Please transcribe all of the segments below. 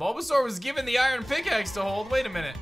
Bulbasaur was given the iron pickaxe to hold. Wait a minute.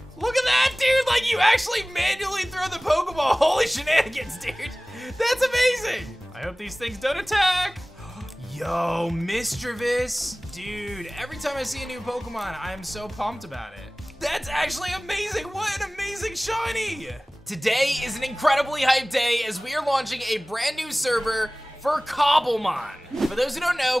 Look at that, dude! Like, you actually manually throw the Pokeball. Holy shenanigans, dude. That's amazing. I hope these things don't attack. Yo, Mismagius! Dude, every time I see a new Pokemon, I am so pumped about it. That's actually amazing. What an amazing shiny. Today is an incredibly hyped day as we are launching a brand new server for Cobblemon. For those who don't know,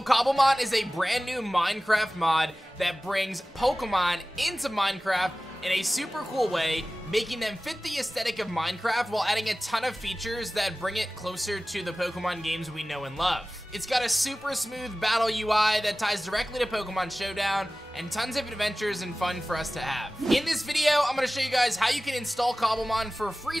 Cobblemon is a brand new Minecraft mod that brings Pokemon into Minecraft in a super cool way, making them fit the aesthetic of Minecraft while adding a ton of features that bring it closer to the Pokemon games we know and love. It's got a super smooth battle UI that ties directly to Pokemon Showdown and tons of adventures and fun for us to have. In this video, I'm gonna show you guys how you can install Cobblemon for free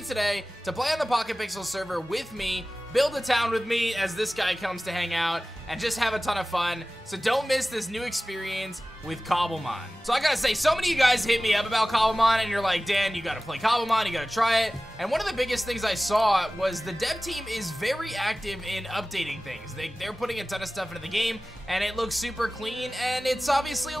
today to play on the Pocket Pixel server with me build a town with me as this guy comes to hang out, and just have a ton of fun. So don't miss this new experience with Cobblemon. So I gotta say, so many of you guys hit me up about Cobblemon, and you're like, Dan, you gotta play Cobblemon, you gotta try it. And one of the biggest things I saw was the dev team is very active in updating things. They, they're putting a ton of stuff into the game, and it looks super clean, and it's obviously a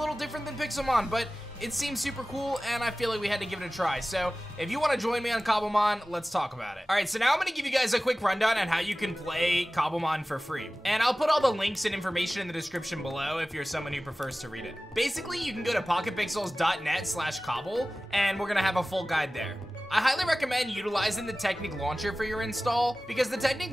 little different than Pixelmon, but it seems super cool, and I feel like we had to give it a try. So if you want to join me on Cobblemon, let's talk about it. All right, so now I'm going to give you guys a quick rundown on how you can play Cobblemon for free. And I'll put all the links and information in the description below if you're someone who prefers to read it. Basically, you can go to pocketpixels.net slash cobble, and we're going to have a full guide there. I highly recommend utilizing the Technic Launcher for your install because the Technic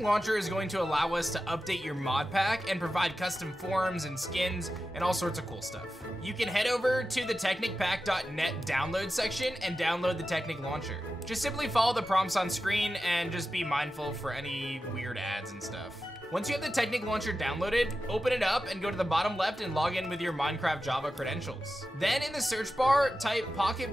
Launcher is going to allow us to update your mod pack and provide custom forms and skins and all sorts of cool stuff. You can head over to the technicpack.net download section and download the Technic Launcher. Just simply follow the prompts on screen and just be mindful for any weird ads and stuff. Once you have the Technic Launcher downloaded, open it up and go to the bottom left and log in with your Minecraft Java credentials. Then in the search bar, type Pocket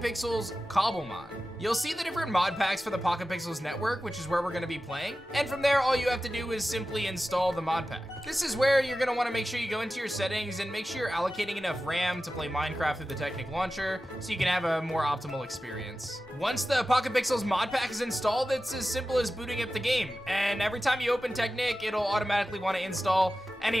Pixels Cobblemon. You'll see the different mod packs for the Pocket Pixels network, which is where we're gonna be playing. And from there, all you have to do is simply install the mod pack. This is where you're gonna wanna make sure you go into your settings and make sure you're allocating enough RAM to play Minecraft through the Technic Launcher so you can have a more optimal experience. Once the Pocket Pixels mod pack is installed, it's as simple as booting up the game. And every time you open Technic, it'll automatically wanna install any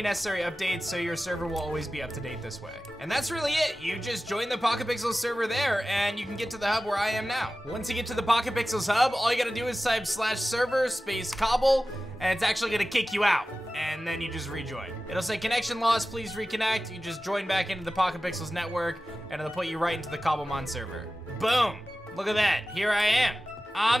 necessary updates so your server will always be up to date this way. And that's really it. You just join the Pocket Pixels server there and you can get to the hub where I am now. Once you get to the Pocket Pixels hub, all you gotta do is type slash server space cobble and it's actually gonna kick you out and then you just rejoin. It'll say connection lost, please reconnect. You just join back into the Pocket Pixels network and it'll put you right into the Cobblemon server. Boom! Look at that, here I am on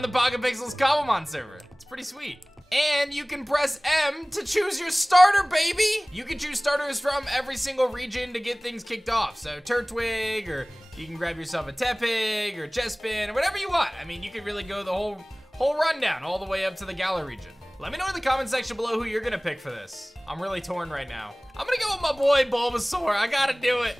the Pocket Pixels Cobblemon server. It's pretty sweet. And you can press M to choose your starter, baby! You can choose starters from every single region to get things kicked off. So Turtwig, or you can grab yourself a Tepig, or Chespin, or whatever you want. I mean, you can really go the whole, whole rundown all the way up to the Galar region. Let me know in the comment section below who you're gonna pick for this. I'm really torn right now. I'm gonna go with my boy Bulbasaur. I gotta do it.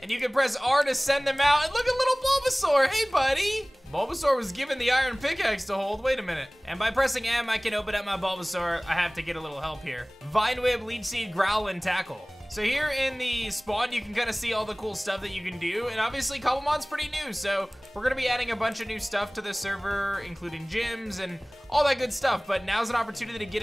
And you can press R to send them out. And look at little Bulbasaur. Hey, buddy. Bulbasaur was given the iron pickaxe to hold. Wait a minute. And by pressing M, I can open up my Bulbasaur. I have to get a little help here. Vine Whip, Leech Seed, Growl, and Tackle. So here in the spawn, you can kind of see all the cool stuff that you can do. And obviously, Cobblemon's pretty new. So we're going to be adding a bunch of new stuff to the server, including gyms and all that good stuff. But now's an opportunity to get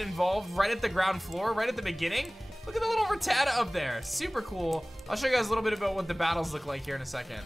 involved right at the ground floor, right at the beginning. Look at the little Rattata up there. Super cool. I'll show you guys a little bit about what the battles look like here in a second.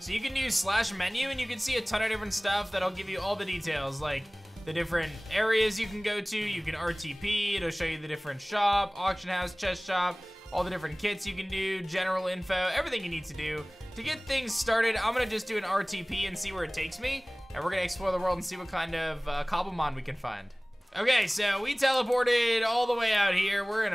So you can use slash menu and you can see a ton of different stuff that'll give you all the details like the different areas you can go to. You can RTP, it'll show you the different shop, auction house, chest shop, all the different kits you can do, general info, everything you need to do. To get things started, I'm gonna just do an RTP and see where it takes me. And we're gonna explore the world and see what kind of uh, Cobblemon we can find. Okay, so we teleported all the way out here. We're in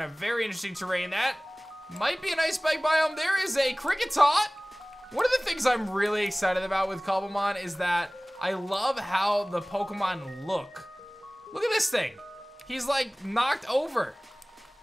a very interesting terrain. That might be an ice spike biome. There is a Kricketot. One of the things I'm really excited about with Cobblemon is that I love how the Pokemon look. Look at this thing. He's like knocked over.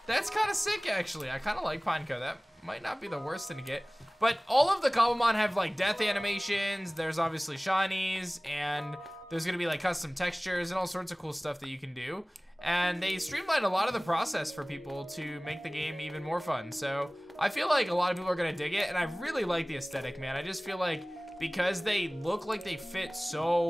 That's kind of sick, actually. I kind of like Pineco. That might not be the worst thing to get. But all of the Cobblemon have like death animations. There's obviously shinies and there's gonna be like custom textures and all sorts of cool stuff that you can do. And they streamlined a lot of the process for people to make the game even more fun. So I feel like a lot of people are gonna dig it and I really like the aesthetic, man. I just feel like because they look like they fit so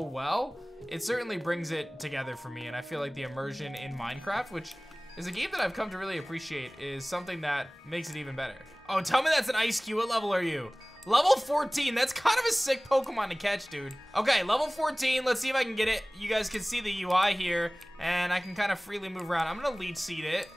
well, it certainly brings it together for me. And I feel like the immersion in Minecraft, which is a game that I've come to really appreciate is something that makes it even better. Oh, tell me that's an Eiscue. What level are you? Level 14. That's kind of a sick Pokemon to catch, dude. Okay, level 14. Let's see if I can get it. You guys can see the UI here, and I can kind of freely move around. I'm to leech seed it.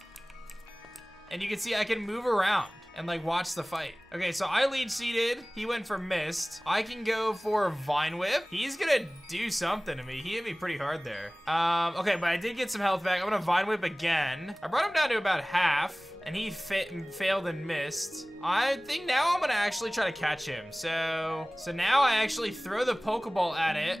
And you can see I can move around and like watch the fight. Okay, so I leech seeded. He went for mist. I can go for vine whip. He's gonna do something to me. He hit me pretty hard there. Um, okay, but I did get some health back. I'm gonna vine whip again. I brought him down to about half and he failed and missed. I think now I'm gonna actually try to catch him. So, so now I actually throw the Pokeball at it.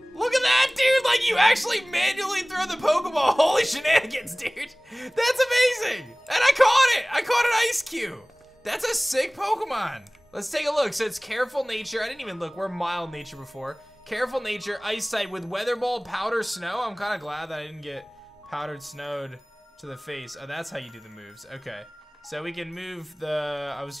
Look at that, dude! Like, you actually manually throw the Pokeball. Holy shenanigans, dude. That's amazing. And I caught it. I caught an Eiscue. That's a sick Pokemon. Let's take a look. So it's Careful Nature. I didn't even look. We're Mild Nature before. Careful Nature, Ice type with Weather Ball, Powder Snow. I'm kind of glad that I didn't get Powdered Snowed to the face. Oh, that's how you do the moves. Okay. So we can move the... I was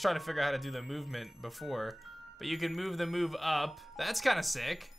trying to figure out how to do the movement before. But you can move the move up. That's kind of sick.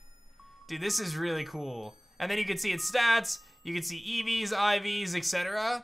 Dude, this is really cool. And then you can see its stats. You can see EVs, IVs, etc.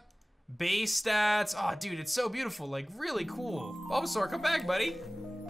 Base stats. Oh, dude, it's so beautiful. Like, really cool. Bulbasaur, come back, buddy.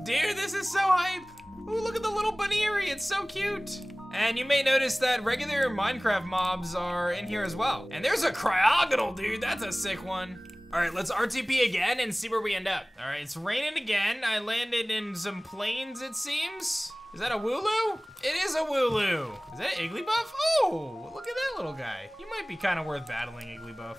Dude, this is so hype. Ooh, look at the little Buneary. It's so cute. And you may notice that regular Minecraft mobs are in here as well. And there's a Cryogonal, dude. That's a sick one. All right, let's RTP again and see where we end up. All right, it's raining again. I landed in some plains, it seems. Is that a Wooloo? It is a Wooloo. Is that Igglybuff? Oh, look at that little guy. You might be kind of worth battling, Igglybuff.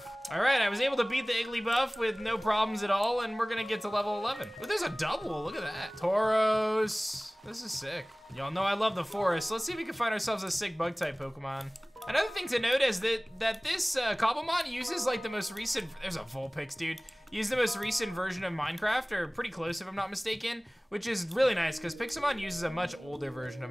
All right, I was able to beat the Igglybuff with no problems at all, and we're gonna get to level 11. But there's a double, look at that. Tauros, this is sick. Y'all know I love the forest. Let's see if we can find ourselves a sick bug type Pokemon. Another thing to note is that that this uh, Cobblemon uses like the most recent, there's a Vulpix, dude. Use the most recent version of Minecraft, or pretty close if I'm not mistaken, which is really nice because Pixelmon uses a much older version of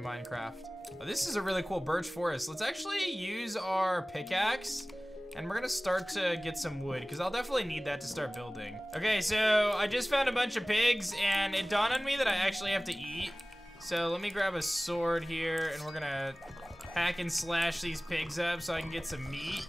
Minecraft. Oh, this is a really cool birch forest. Let's actually use our pickaxe and we're gonna start to get some wood because I'll definitely need that to start building. Okay, so I just found a bunch of pigs and it dawned on me that I actually have to eat. So let me grab a sword here and we're gonna hack and slash these pigs up so I can get some meat.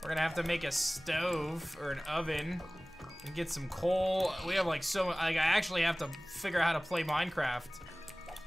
We're gonna have to make a stove or an oven and get some coal. We have like so, like I actually have to figure out how to play Minecraft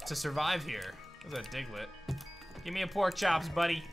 to survive here. There's a Diglett. Give me a pork chops, buddy.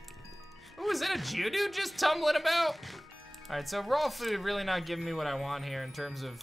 Oh, is that a Geodude just tumbling about? All right, so raw food really not giving me what I want here in terms of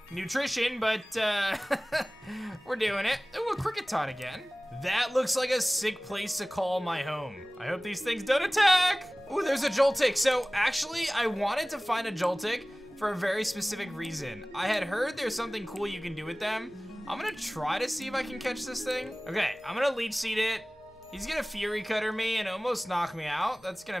nutrition, but uh, we're doing it. Oh, a Kricketot again. That looks like a sick place to call my home. I hope these things don't attack. Oh, there's a Joltik. So actually, I wanted to find a Joltik for a very specific reason. I had heard there's something cool you can do with them. I'm gonna try to see if I can catch this thing. Okay, I'm gonna leech seed it. He's gonna Fury Cutter me and almost knock me out. That's gonna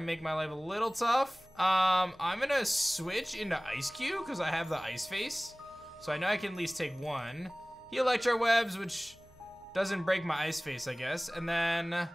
make my life a little tough. Um, I'm gonna switch into Eiscue because I have the Ice Face. So I know I can at least take one. He Electro Webs, which doesn't break my Ice Face, I guess. And then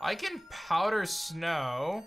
I can Powder Snow.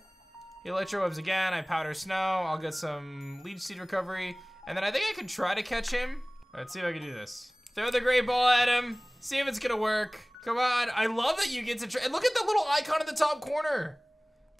He Electro Webs again, I Powder Snow. I'll get some Leech Seed Recovery. And then I think I can try to catch him. Let's see if I can do this. Throw the Great Ball at him. See if it's gonna work. Come on, I love that you get to try. And look at the little icon in the top corner.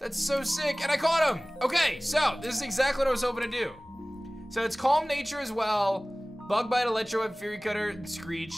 That's so sick, and I caught him. Okay, so this is exactly what I was hoping to do. So it's Calm Nature as well, Bug Bite, Electro Web, Fury Cutter, Screech,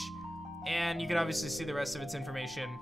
and you can obviously see the rest of its information.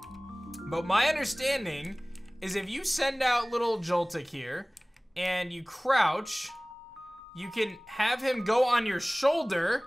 But my understanding is if you send out little Joltik here, and you crouch, you can have him go on your shoulder,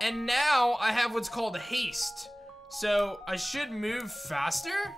and now I have what's called haste. So I should move faster?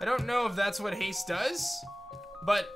I don't know if that's what haste does, but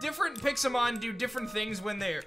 different Pixelmon do different things when they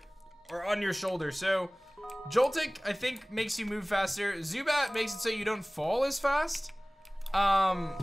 are on your shoulder. So Joltik, I think, makes you move faster. Zubat makes it so you don't fall as fast. Um,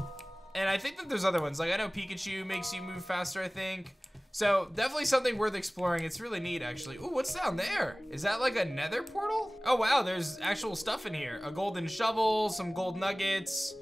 and I think that there's other ones. Like, I know Pikachu makes you move faster, I think. So, definitely something worth exploring. It's really neat, actually. Ooh, what's down there? Is that like a nether portal? Oh, wow, there's actual stuff in here. A golden shovel, some gold nuggets,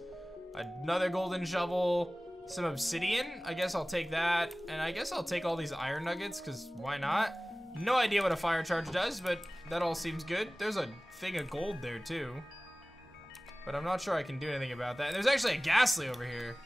another golden shovel, some obsidian. I guess I'll take that. And I guess I'll take all these iron nuggets, because why not? No idea what a fire charge does, but that all seems good. There's a thing of gold there, too. But I'm not sure I can do anything about that. There's actually a Gastly over here.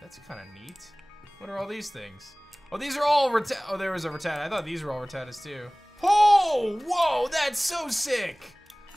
That's kind of neat. What are all these things? Oh, these are all Rattata. Oh, there was a Rattata. I thought these were all Rattatas too. Oh, whoa, that's so sick.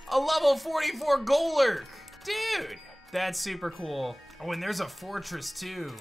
A level 44 Golurk. Dude, that's super cool. Oh, and there's a fortress too.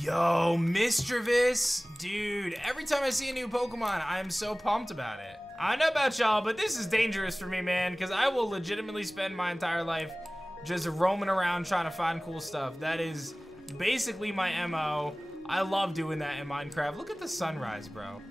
Yo, Mismagius! Dude, every time I see a new Pokemon, I'm so pumped about it. I know about y'all, but this is dangerous for me, man, because I will legitimately spend my entire life just roaming around trying to find cool stuff. That is basically my MO. I love doing that in Minecraft. Look at the sunrise, bro.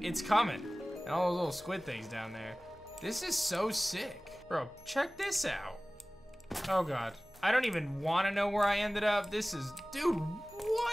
It's coming. And all those little squid things down there. This is so sick. Bro, check this out. Oh, God. I don't even want to know where I ended up. This is... Dude,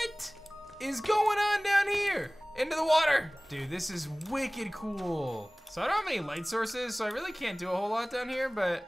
what is going on down here? Into the water. Dude, this is wicked cool. So I don't have any light sources, so I really can't do a whole lot down here, but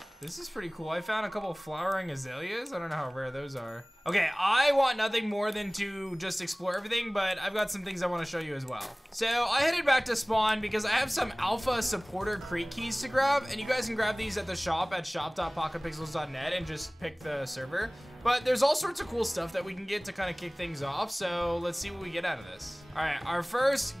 this is pretty cool. I found a couple of flowering azaleas. I don't know how rare those are. Okay, I want nothing more than to just explore everything, but I've got some things I want to show you as well. So I headed back to spawn because I have some alpha supporter crate keys to grab, and you guys can grab these at the shop at shop.pocketpixels.net and just pick the server. But there's all sorts of cool stuff that we can get to kind of kick things off, so let's see what we get out of this. All right, our first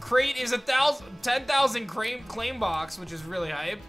crate is a thousand, 10,000 claim, claim box, which is really hype.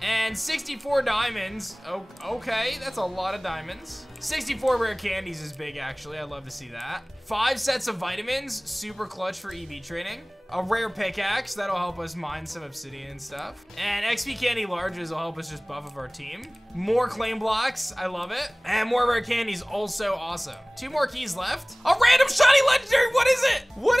And 64 diamonds. Oh, okay, that's a lot of diamonds. 64 rare candies is big, actually. I'd love to see that. Five sets of vitamins, super clutch for EV training. A rare pickaxe, that'll help us mine some obsidian and stuff. And XP candy larges will help us just buff of our team. More claim blocks, I love it. And more rare candies, also awesome. Two more keys left. A random shiny legendary, what is it? What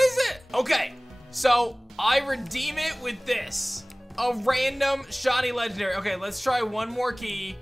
is it? Okay, so I redeem it with this a random shiny legendary. Okay, let's try one more key.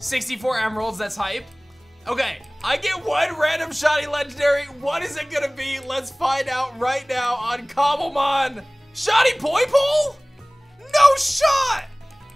64 emeralds, that's hype. Okay, I get one random shiny legendary. What is it gonna be? Let's find out right now on Cobblemon. Shiny Poipole? No shot!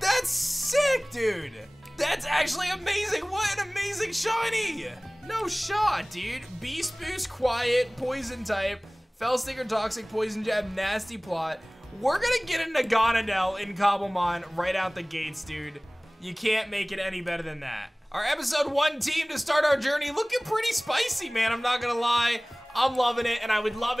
That's sick, dude. That's actually amazing. What an amazing shiny. No shot, dude. Beast Boost, Quiet, Poison type, Fell Stinger, Toxic, Poison Jab, Nasty Plot. We're gonna get a Naganadel in Cobblemon right out the gates, dude. You can't make it any better than that. Our episode one team to start our journey looking pretty spicy, man. I'm not gonna lie. I'm loving it, and I would love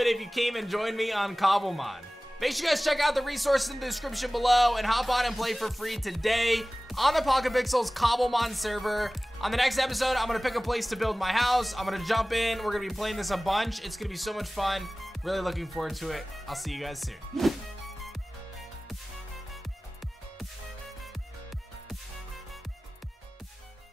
it if you came and joined me on Cobblemon. Make sure you guys check out the resources in the description below and hop on and play for free today on the Pocket Pixels Cobblemon server. On the next episode, I'm gonna pick a place to build my house. I'm gonna jump in. We're gonna be playing this a bunch. It's gonna be so much fun. Really looking forward to it. I'll see you guys soon.